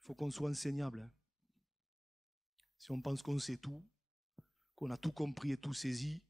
Il faut qu'on soit enseignable. Hein. Si on pense qu'on sait tout, qu'on a tout compris et tout saisi,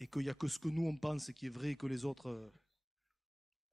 et qu'il n'y a que ce que nous on pense qui est vrai et que les autres, euh,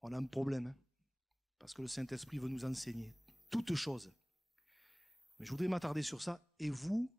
on a un problème. Hein. Parce que le Saint-Esprit veut nous enseigner toutes choses. Mais je voudrais m'attarder sur ça. Et vous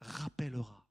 rappellera.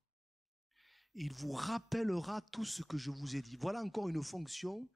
Il vous rappellera tout ce que je vous ai dit. Voilà encore une fonction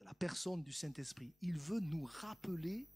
de la personne du Saint-Esprit. Il veut nous rappeler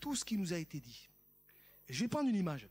tout ce qui nous a été dit. je vais prendre une image.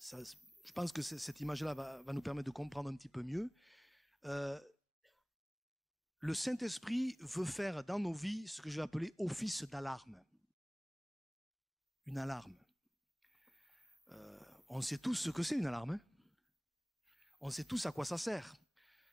je pense que cette image-là va, nous permettre de comprendre un petit peu mieux. Euh, le Saint-Esprit veut faire dans nos vies ce que je vais appeler office d'alarme. Une alarme. Euh, on sait tous ce que c'est une alarme. Hein. on sait tous à quoi ça sert.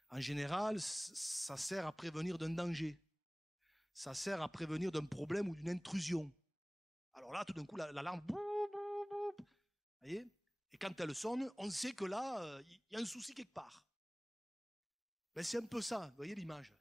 En général, ça sert à prévenir d'un danger. Ça sert à prévenir d'un problème ou d'une intrusion. Alors là, tout d'un coup, l'alarme, voyez? Et quand elle sonne, on sait que là, euh, il y a un souci quelque part. Ben, c'est un peu ça, vous voyez l'image.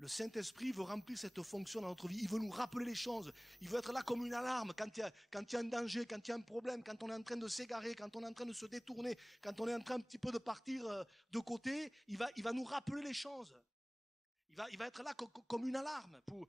Le Saint-Esprit veut remplir cette fonction dans notre vie. Il veut nous rappeler les choses. Il veut être là comme une alarme quand il y a, un danger, quand il y a un problème, quand on est en train de s'égarer, quand on est en train de se détourner, quand on est en train un petit peu de partir euh, de côté. Il va, il va nous rappeler les choses. Il va, être là comme une alarme, pour,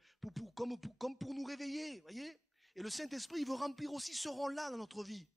comme, pour, nous réveiller. Voyez Et le Saint-Esprit, veut remplir aussi ce rôle-là dans notre vie.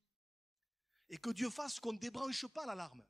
Et que Dieu fasse qu'on ne débranche pas l'alarme.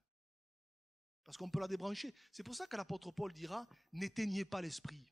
Parce qu'on peut la débrancher. C'est pour ça que l'apôtre Paul dira, n'éteignez pas l'esprit.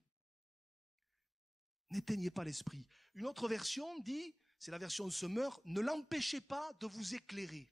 N'éteignez pas l'esprit. Une autre version dit, c'est la version de Semeur, ne l'empêchez pas de vous éclairer.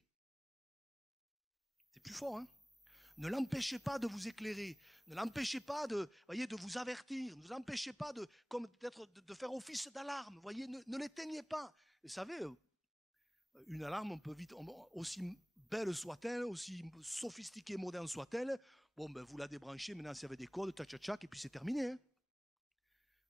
C'est plus fort, hein Ne l'empêchez pas de vous éclairer. Ne l'empêchez pas de, voyez, de vous avertir. Ne l'empêchez pas de, comme d'être, de, faire office d'alarme. Voyez, ne, ne l'éteignez pas. Vous savez, une alarme, on peut vite, aussi belle soit-elle, aussi sophistiquée, moderne soit-elle, bon, ben, vous la débranchez, maintenant c'est avec des codes, tac, et puis c'est terminé. Hein.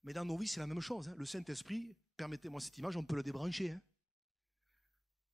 Mais dans nos vies, c'est la même chose. Hein. Le Saint-Esprit, permettez-moi cette image, on peut le débrancher. Hein.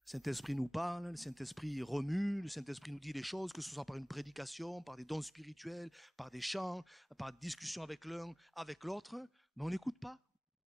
Le Saint-Esprit nous parle, le Saint-Esprit remue, le Saint-Esprit nous dit les choses, que ce soit par une prédication, par des dons spirituels, par des chants, par des discussions avec l'un, avec l'autre, mais on n'écoute pas.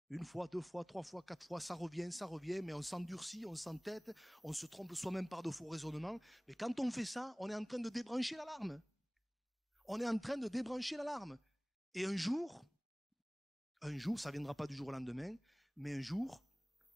Une fois, deux fois, trois fois, quatre fois, ça revient, ça revient, mais on s'endurcit, on s'entête, on se trompe soi-même par de faux raisonnements. Mais quand on fait ça, on est en train de débrancher l'alarme. On est en train de débrancher l'alarme. Et un jour, un jour, ça viendra pas du jour au lendemain, mais un jour,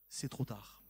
c'est trop tard.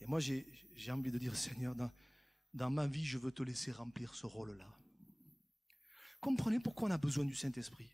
Et moi, j'ai envie de dire, Seigneur, dans, dans ma vie, je veux te laisser remplir ce rôle-là. Comprenez pourquoi on a besoin du Saint-Esprit.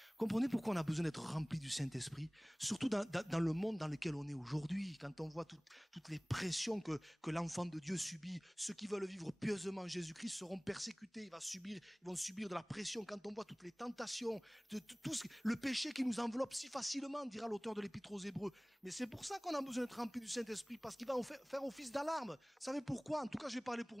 Comprenez pourquoi on a besoin d'être rempli du Saint-Esprit, surtout dans, le monde dans lequel on est aujourd'hui, quand on voit toutes les pressions que, l'enfant de Dieu subit. Ceux qui veulent vivre pieusement Jésus-Christ seront persécutés, ils, vont subir de la pression. Quand on voit toutes les tentations, tout le péché qui nous enveloppe si facilement, dira l'auteur de l'Épître aux Hébreux. Mais c'est pour ça qu'on a besoin d'être rempli du Saint-Esprit, parce qu'il va faire office d'alarme. Vous savez pourquoi? En tout cas, je vais parler pour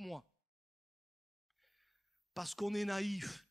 moi. Parce qu'on est naïf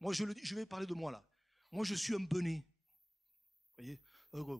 moi, je, le, je vais parler de moi là. Moi, je suis un benet. Vous voyez euh,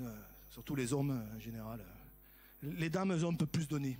euh, Surtout les hommes en général. Les dames ont un peu plus donné.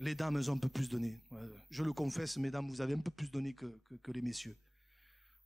Les dames ont un peu plus donné. Je le confesse, mesdames, vous avez un peu plus donné que, que, les messieurs.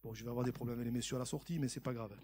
Bon, je vais avoir des problèmes avec les messieurs à la sortie, mais c'est pas grave.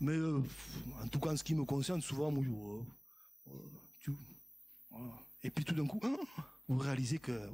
Mais euh, en tout cas, en ce qui me concerne, souvent, moi, tu, et puis tout d'un coup, hein, vous réalisez que,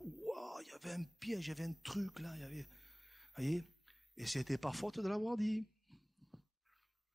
il y avait un piège, il y avait un truc là, il y avait, voyez, et c'était pas faute de l'avoir dit.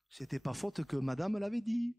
C'était pas faute que madame l'avait dit.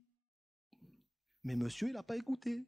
Mais monsieur, il n'a pas écouté.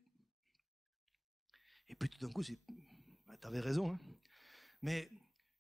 Et puis tout d'un coup, c'est, bah, avais raison, hein. Mais,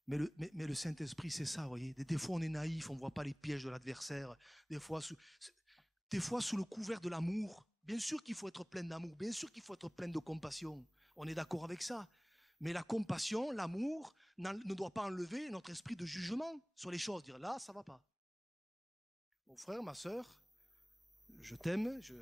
le, Saint-Esprit, c'est ça, voyez. Des, fois, on est naïf, on voit pas les pièges de l'adversaire. Des fois, sous le couvert de l'amour, Bien sûr qu'il faut être plein d'amour, bien sûr qu'il faut être plein de compassion. On est d'accord avec ça. Mais la compassion, l'amour, ne doit pas enlever notre esprit de jugement sur les choses. Dire là, ça va pas. Mon frère, ma soeur, je t'aime, je,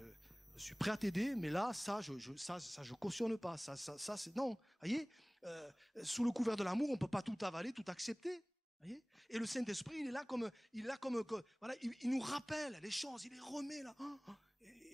suis prêt à t'aider, mais là, ça, je, je cautionne pas. Ça, ça, non. Voyez, euh, sous le couvert de l'amour, on peut pas tout avaler, tout accepter. Voyez Et le Saint Esprit, il est là comme, il est là comme, voilà, il, nous rappelle les choses, il les remet là. Hein, hein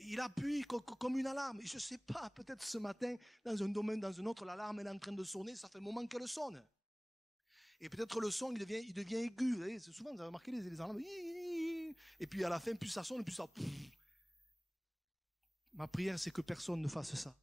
il appuie comme une alarme. Je ne sais pas, peut-être ce matin, dans un domaine, dans un autre, l'alarme est en train de sonner, ça fait un moment qu'elle sonne. Et peut-être le son, il devient, aigu. C'est souvent, vous avez remarqué les, les alarmes. Et puis à la fin, plus ça sonne, plus ça... Ma prière, c'est que personne ne fasse ça.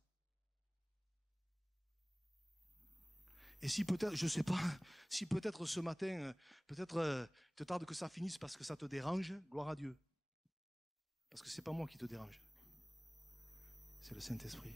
Et si peut-être, je sais pas, si peut-être ce matin, euh, peut-être euh, te tarde que ça finisse parce que ça te dérange, gloire à Dieu. Parce que ce n'est pas moi qui te dérange. C'est le Saint-Esprit.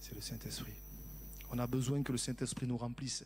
C'est le Saint-Esprit. On a besoin que le Saint-Esprit nous remplisse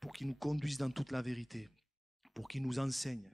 pour qu'il nous conduise dans toute la vérité, pour qu'il nous enseigne,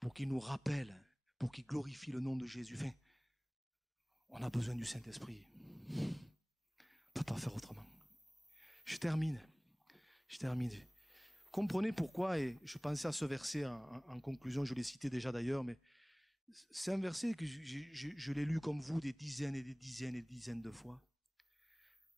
pour qu'il nous rappelle, pour qu'il glorifie le nom de Jésus. Enfin, on a besoin du Saint-Esprit. On ne peut pas faire autrement. Je termine. Je termine. Comprenez pourquoi, et je pensais à ce verset en, en conclusion, je l'ai cité déjà d'ailleurs, mais c'est un verset que je, l'ai lu comme vous des dizaines et des dizaines et des dizaines de fois.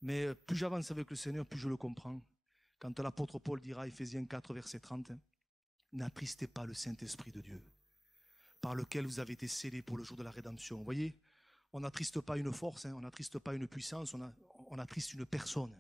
Mais plus j'avance avec le Seigneur, plus je le comprends. Quand l'apôtre Paul dira, Ephésiens 4, verset 30, n'attristez pas le Saint-Esprit de Dieu, par lequel vous avez été scellés pour le jour de la rédemption. Vous voyez, on n'attriste pas une force, hein, on n'attriste pas une puissance, on, on attriste une personne.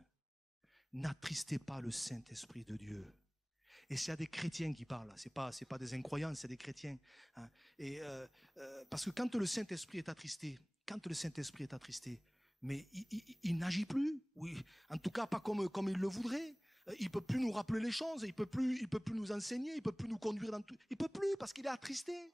N'attristez pas le Saint-Esprit de Dieu. Et c'est à des chrétiens qui parlent. C'est pas, c'est pas des incroyants, c'est des chrétiens. Hein. Et euh, euh, parce que quand le Saint-Esprit est attristé, quand le Saint-Esprit est attristé, mais il, n'agit plus. Oui, en tout cas pas comme comme il le voudrait. Euh, il peut plus nous rappeler les choses. Il peut plus, il peut plus nous enseigner. Il peut plus nous conduire dans tout. Il peut plus parce qu'il est attristé.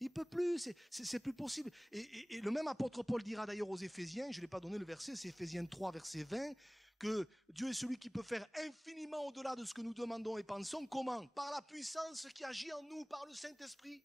Il peut plus, c'est, c'est, plus possible. Et, et, le même apôtre Paul dira d'ailleurs aux Éphésiens, je ne l'ai pas donné le verset, c'est Éphésiens 3, verset 20, que Dieu est celui qui peut faire infiniment au-delà de ce que nous demandons et pensons. Comment? Par la puissance qui agit en nous, par le Saint-Esprit.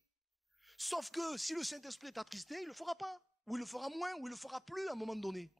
Sauf que si le Saint-Esprit est attristé, il ne le fera pas. Ou il le fera moins, ou il le fera plus à un moment donné.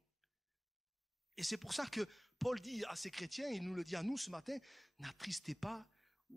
Et c'est pour ça que Paul dit à ses chrétiens, il nous le dit à nous ce matin, n'attristez pas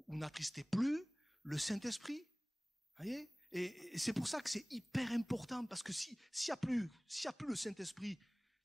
ou n'attristez plus le Saint-Esprit. Voyez? Et, c'est pour ça que c'est hyper important, parce que s'il n'y a plus, s'il a plus le Saint-Esprit,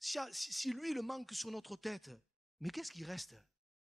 si, lui, le manque sur notre tête, mais qu'est-ce qui reste?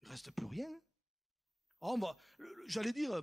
Il reste plus rien. Oh, j'allais dire,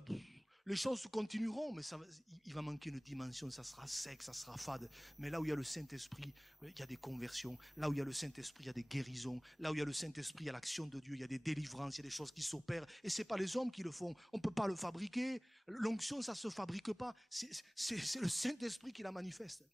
les choses continueront, mais ça, il va manquer une dimension, ça sera sec, ça sera fade. Mais là où il y a le Saint-Esprit, il y a des conversions. Là où il y a le Saint-Esprit, il y a des guérisons. Là où il y a le Saint-Esprit, il y a l'action de Dieu, il y a des délivrances, il y a des choses qui s'opèrent. Et c'est pas les hommes qui le font. On peut pas le fabriquer. L'onction, ça se fabrique pas. C'est le Saint-Esprit qui la manifeste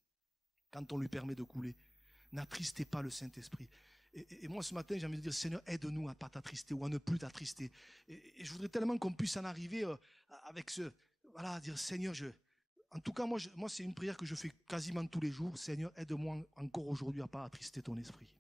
quand on lui permet de couler. N'attristez pas le Saint-Esprit. Et, moi, ce matin, j'ai envie de dire, Seigneur, aide-nous à pas t'attrister ou à ne plus t'attrister. Et, je voudrais tellement qu'on puisse en arriver euh, avec ce, voilà, dire, Seigneur, je, en tout cas, moi, moi c'est une prière que je fais quasiment tous les jours. Seigneur, aide-moi encore aujourd'hui à pas attrister ton esprit.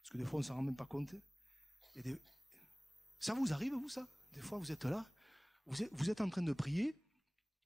Parce que des fois, on s'en rend même pas compte. Et Ça vous arrive, vous, ça? Des fois, vous êtes là, vous êtes, vous êtes en train de prier.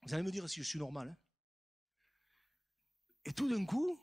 Vous allez me dire si je suis normal. Hein. Et tout d'un coup,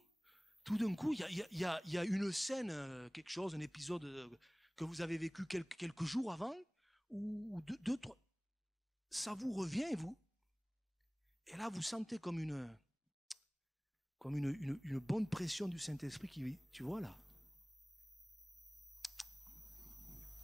tout d'un coup, il y a, une scène, euh, quelque chose, un épisode euh, que vous avez vécu quelques, jours avant, ou deux, trois, ça vous revient, vous. Et là, vous sentez comme une, comme une, une bonne pression du Saint-Esprit qui, tu vois là,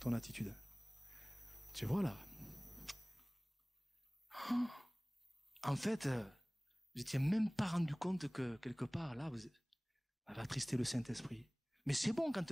ton attitude. Tu vois là. En fait, euh, vous n'étiez même pas rendu compte que quelque part, là, vous, elle va attrister le Saint-Esprit. Mais c'est bon quand,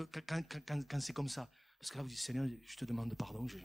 c'est comme ça. Parce que là, vous dites, Seigneur, je te demande pardon. Je,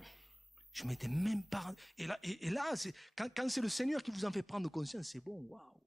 je m'étais même pas... Et là, quand, c'est le Seigneur qui vous en fait prendre conscience, c'est bon. Waouh.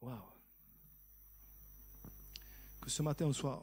Waouh. Que ce matin, on soit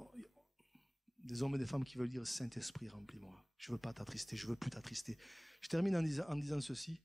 des hommes et des femmes qui veulent dire, Saint-Esprit, remplis-moi. Je veux pas t'attrister, je veux plus t'attrister. Je termine en disant, en disant ceci.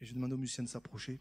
Et je demande aux musiciens de s'approcher.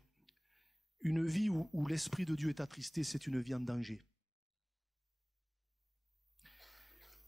Une vie où, l'Esprit de Dieu est attristé, c'est une vie en danger.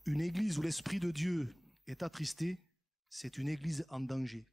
Une église où l'Esprit de Dieu est attristé, c'est une église en danger.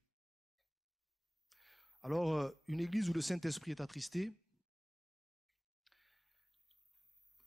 Alors, euh, une église où le Saint-Esprit est attristé,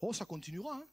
oh, ça continuera. Hein.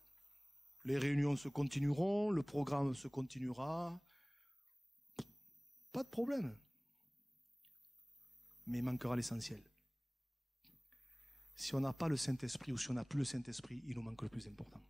Les réunions se continueront, le programme se continuera. Pas de problème. Mais il manquera l'essentiel. Si on n'a pas le Saint-Esprit ou si on n'a plus le Saint-Esprit, il nous manque le plus important.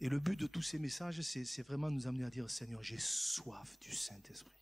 Et le but de tous ces messages, c'est vraiment nous amener à dire, Seigneur, j'ai soif du Saint-Esprit.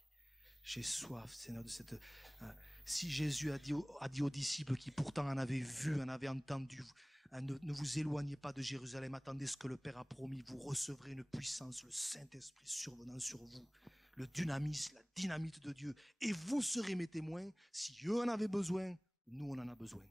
J'ai soif, Seigneur, de cette... Hein, si Jésus a dit, a dit aux disciples qui pourtant en avaient vu, en avaient entendu, hein, ne, ne, vous éloignez pas de Jérusalem, attendez ce que le Père a promis, vous recevrez une puissance, le Saint-Esprit survenant sur vous, le dynamisme, la dynamite de Dieu, et vous serez mes témoins. Si eux en avaient besoin, nous on en a besoin.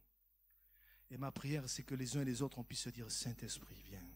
Et ma prière, c'est que les uns et les autres, on puisse se dire, Saint-Esprit, viens.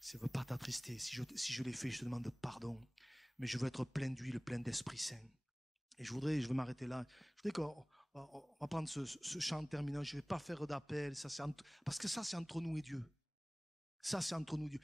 Je ne veux pas t'attrister. Si je, si je l'ai fait, je te demande pardon. Mais je veux être plein d'huile, plein d'Esprit Saint. Et je voudrais, je vais m'arrêter là. Je voudrais qu'on va prendre ce, chant terminant. Je ne vais pas faire d'appel. parce que ça, c'est entre nous et Dieu. Ça, c'est entre nous et Dieu.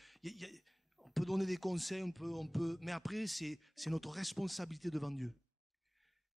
on peut donner des conseils, on peut, on peut, mais après, c'est notre responsabilité devant Dieu.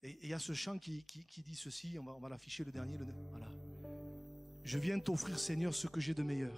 Et il y a ce chant qui, qui, dit ceci, on va, on va l'afficher le dernier. Voilà. Je viens t'offrir, Seigneur, ce que j'ai de meilleur.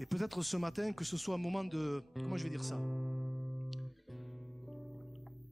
Et peut-être ce matin, que ce soit un moment de... Comment je vais dire ça?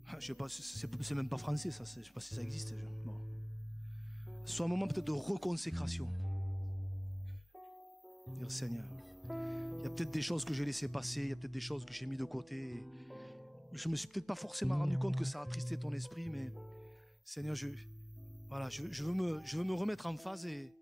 Ah, Je sais pas, c'est même pas français ça, je sais pas si ça existe. Bon. Soit un moment peut-être de reconsécration. Dire Seigneur, il y a peut-être des choses que j'ai laissées passer, il y a peut-être des choses que j'ai mis de côté. je me suis peut-être pas forcément rendu compte que ça a attristé ton esprit, mais Seigneur, je, voilà, je, veux me, remettre en phase et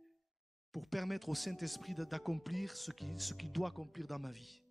pour permettre au Saint-Esprit d'accomplir ce qu'il doit accomplir dans ma vie.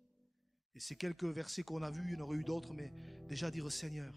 Et ces quelques versets qu'on a vus, il y en aurait eu d'autres, mais déjà dire Seigneur,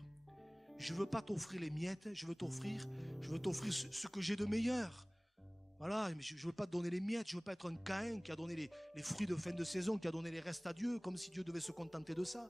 je veux pas t'offrir les miettes, je veux t'offrir, je veux t'offrir ce, que j'ai de meilleur. Voilà, mais je ne veux pas te donner les miettes, je veux pas être un Caïn qui a donné les, les fruits de fin de saison, qui a donné les restes à Dieu, comme si Dieu devait se contenter de ça.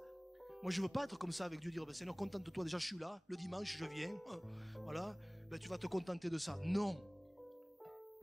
Moi, je veux pas être comme ça avec Dieu, dire, ben, Seigneur, contente-toi, déjà je suis là, le dimanche, je viens, hein, voilà, ben, tu vas te contenter de ça. Non.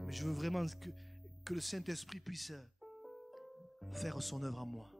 Mais je veux vraiment que, que le Saint-Esprit puisse faire son œuvre en moi.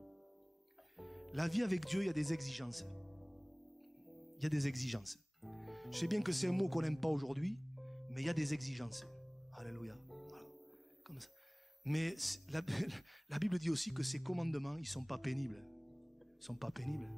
La vie avec Dieu, il y a des exigences. Il y a des exigences. Je sais bien que c'est un mot qu'on n'aime pas aujourd'hui, mais il y a des exigences. Alléluia. Mais la, la Bible dit aussi que ces commandements, ils ne sont pas pénibles. Ils ne sont pas pénibles.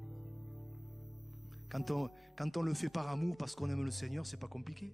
Quand on, quand on le fait par amour, parce qu'on aime le Seigneur, c'est pas compliqué.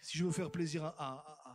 Si je veux faire plaisir à, à-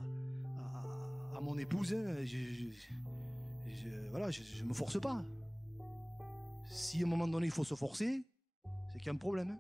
à- mon épouse, hein, je, je- je- voilà, je, me force pas. Si à un moment donné il faut se forcer, c'est qu'il y a un problème. hein.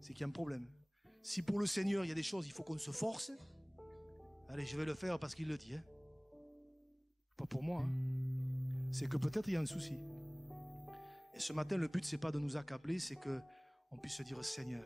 C'est qu'il y a un problème. Si pour le Seigneur il y a des choses, il faut qu'on se force, allez, je vais le faire parce qu'il le dit. hein. Pas pour moi. C'est que peut-être il y a un souci. Et ce matin, le but, c'est pas de nous accabler, c'est que on puisse se dire Seigneur,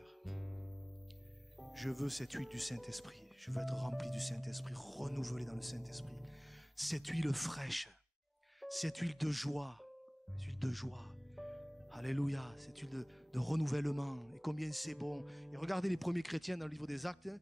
je veux cette huile du Saint-Esprit. Je veux être rempli du Saint-Esprit, renouvelé dans le Saint-Esprit. Cette huile fraîche, cette huile de joie, cette huile de joie. Alléluia, cette huile de, renouvellement. Et combien c'est bon. Et regardez les premiers chrétiens dans le livre des Actes. hein,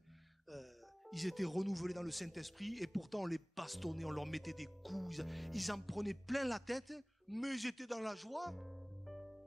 euh, ils étaient renouvelés dans le Saint-Esprit et pourtant on les bastonnait, on leur mettait des coups. Ils en prenaient plein la tête, mais ils étaient dans la joie.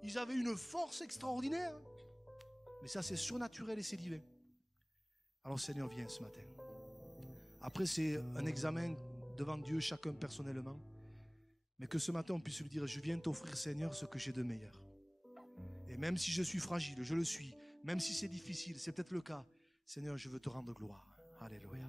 Ils avaient une force extraordinaire. Mais ça, c'est surnaturel et c'est divin. Alors Seigneur, viens ce matin. Après, c'est un examen devant Dieu, chacun personnellement. Mais que ce matin, on puisse lui dire, je viens t'offrir, Seigneur, ce que j'ai de meilleur. Et même si je suis fragile, je le suis, même si c'est difficile, c'est peut-être le cas, Seigneur, je veux te rendre gloire. Alléluia.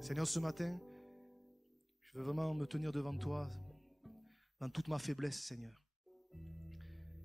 Seigneur, ce matin, je veux vraiment me tenir devant toi dans toute ma faiblesse, Seigneur.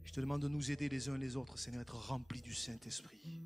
Je te demande de nous aider les uns les autres, Seigneur, à être remplis du Saint-Esprit.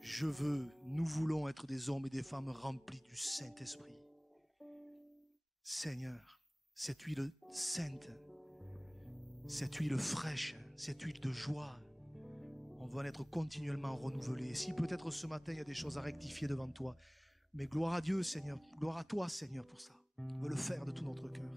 Je veux, nous voulons être des hommes et des femmes remplis du Saint-Esprit. Seigneur, cette huile sainte, cette huile fraîche, cette huile de joie, on va en être continuellement renouvelé. Et si peut-être ce matin il y a des choses à rectifier devant toi, mais gloire à Dieu, Seigneur, gloire à toi, Seigneur, pour ça. On veut le faire de tout notre cœur,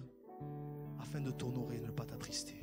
afin de t'honorer, de ne pas t'attrister.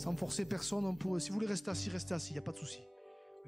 Sans forcer personne, si vous voulez rester assis, restez assis, il n'y a pas de souci.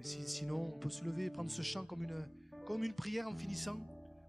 Sinon, on peut se lever et prendre ce chant comme une, comme une prière en finissant,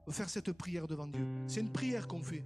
faire cette prière devant Dieu. C'est une prière qu'on fait.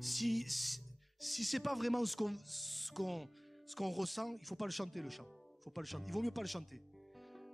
Si, si, si c'est pas vraiment ce qu'on ce qu'on ce qu'on ressent, il faut pas le chanter le chant. Faut pas le chanter. Il vaut mieux pas le chanter.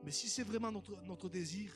Mais si c'est vraiment notre, notre désir,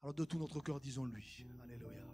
alors de tout notre cœur, disons-lui. Alléluia.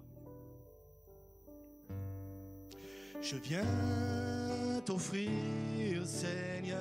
Je viens t'offrir, Seigneur,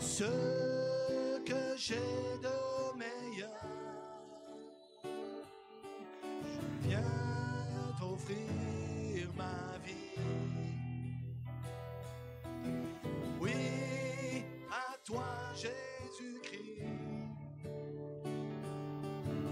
ce que j'ai de meilleur. Je viens t'offrir ma vie. Oui, à toi, Jésus-Christ.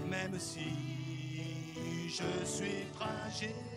Même si je suis fragile,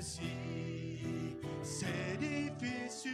même si c'est difficile,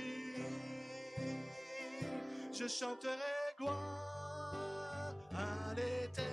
je chanterai gloire à l'éternel.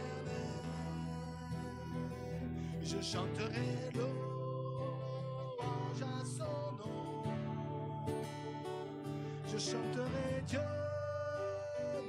Je chanterai louange à son nom. Je chanterai Dieu,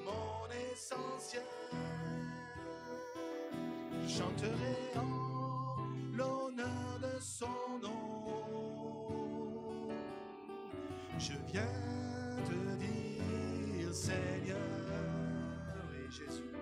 mon essentiel. Je chanterai en Je viens te dire, Seigneur et Jésus,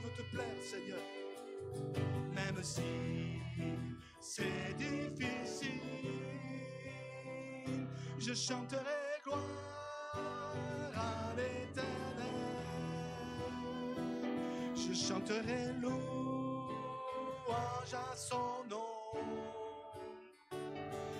plaire, Seigneur. Même si c'est difficile, je chanterai gloire à l'éternel. Je chanterai louange à son nom.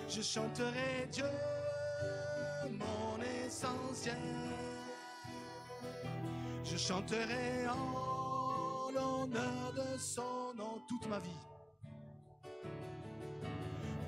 Je chanterai Dieu, mon essentiel. Je chanterai en de son nom toute ma vie.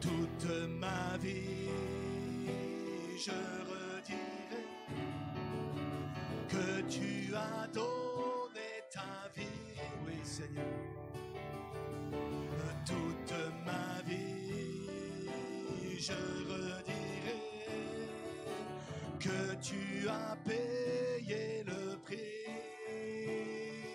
Toute ma vie, je redirai que tu as donné ta vie, oui Seigneur. Toute ma vie, je redirai que tu as payé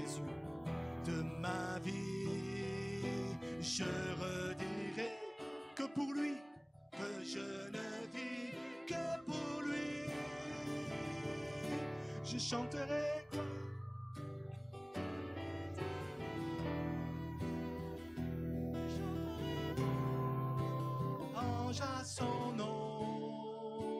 Jésus, de ma vie, je redirai que pour lui, que je ne vis que pour lui. Je chanterai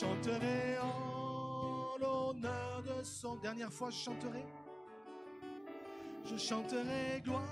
chanterai en l'honneur de son. Dernière fois, je chanterai. Je chanterai gloire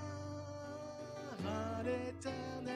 à l'éternel.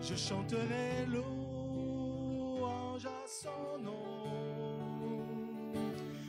Je chanterai louange à son nom.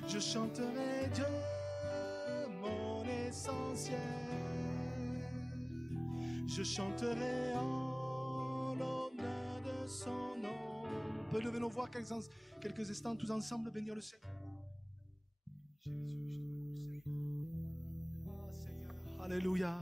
Je chanterai Dieu, mon essentiel. Je chanterai en Lever nos voix quelques, ins- quelques instants tous ensemble, bénir le Seigneur. Ah, Seigneur. Alléluia.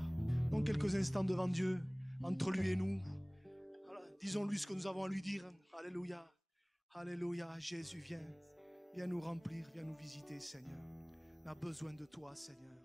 Donc quelques instants devant Dieu, entre lui et nous. Disons-lui ce que nous avons à lui dire. Alléluia. Alléluia. Jésus, viens. Viens nous remplir, viens nous visiter, Seigneur. On a besoin de toi, Seigneur.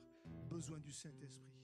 Besoin du Saint-Esprit.